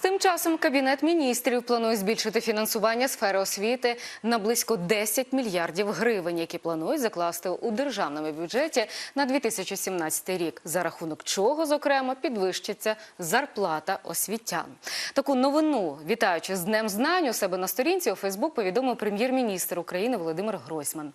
Тим часом Кабінет міністрів планує збільшити фінансування сфери освіти на близько 10 мільярдів гривень, які планують закласти у державному бюджеті на 2017 рік, за рахунок чого, зокрема, підвищиться зарплата освітян. Таку новину, вітаючи з Днем знань, у себе на сторінці у Фейсбук повідомив прем'єр-міністр України Володимир Гройсман.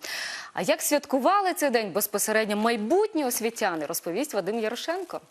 А як святкували цей день безпосередньо майбутні освітяни, розповість Вадим Ярошенко.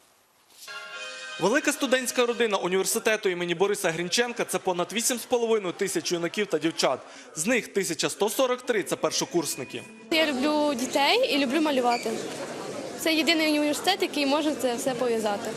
Велика студентська родина університету імені Бориса Грінченка це понад 8,5 тисяч юнаків та дівчат. З них 1143 – це першокурсники. Я люблю дітей і люблю малювати. Це єдиний університет, який може це все пов'язати.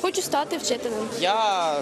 Хочу стати вчителем. Я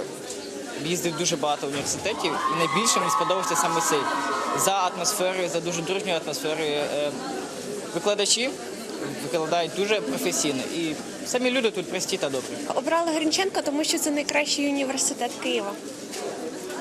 їздив дуже багато університетів, і найбільше мені сподобався саме цей за атмосферою, за дуже дружньою атмосферою. Е, Викладачі викладають дуже професійно, і самі люди тут прості та добрі. Обрала Гринченка, тому що це найкращий університет Києва.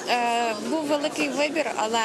Е, був великий вибір, але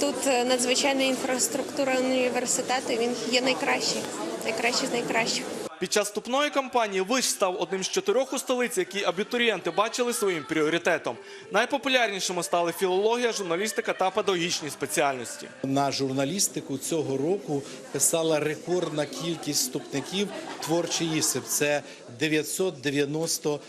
тут е, надзвичайна інфраструктура університету. Він є найкращий, найкращий з найкращих. Під час вступної кампанії виш став одним з чотирьох у столиці, які абітурієнти бачили своїм пріоритетом. Найпопулярнішими стали філологія, журналістика та педагогічні спеціальності. На журналістику цього року писала рекордна кількість вступників творчий іспит. Це 990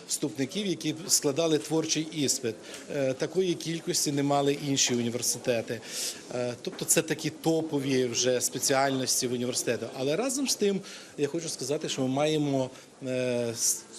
вступників, які складали творчий іспит. Е, Такої кількості не мали інші університети. Е, Тобто це такі топові вже спеціальності в університету. Але разом з тим я хочу сказати, що ми маємо е,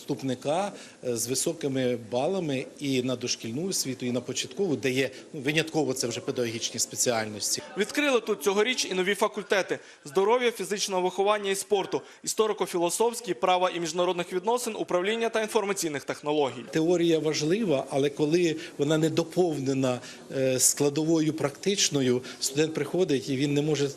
вступника е, з високими балами і на дошкільну освіту, і на початкову, де є ну, винятково це вже педагогічні спеціальності. Відкрили тут цьогоріч і нові факультети – здоров'я, фізичного виховання і спорту, історико-філософський, права і міжнародних відносин, управління та інформаційних технологій. Теорія важлива, але коли вона не доповнена е, складовою практичною, студент приходить і він не може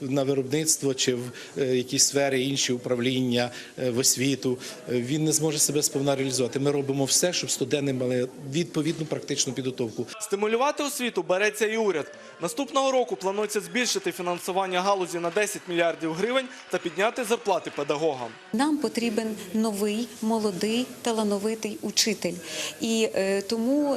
на виробництво чи в е, якісь сфери інші управління е, в освіту. е, Він не зможе себе сповна реалізувати. Ми робимо все, щоб студенти мали відповідну практичну підготовку. Стимулювати освіту береться і уряд. Наступного року планується збільшити фінансування галузі на 10 мільярдів гривень та підняти зарплати педагогам. Нам потрібен новий, молодий, талановитий учитель. І е, тому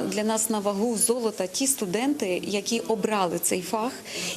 для нас на вагу золота ті студенти, які обрали цей фах.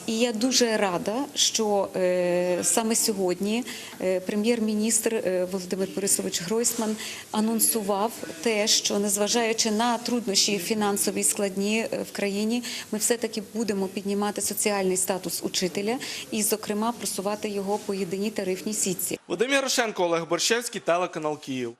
І я дуже рада, що е, саме сьогодні е, прем'єр-міністр е, Володимир Борисович Гройсман анонсував те, що незважаючи на труднощі фінансові складні е, в країні, ми все-таки будемо піднімати соціальний статус учителя і, зокрема, просувати його по єдиній тарифній сітці. Володимир Рошенко, Олег Борщевський, телеканал Київ.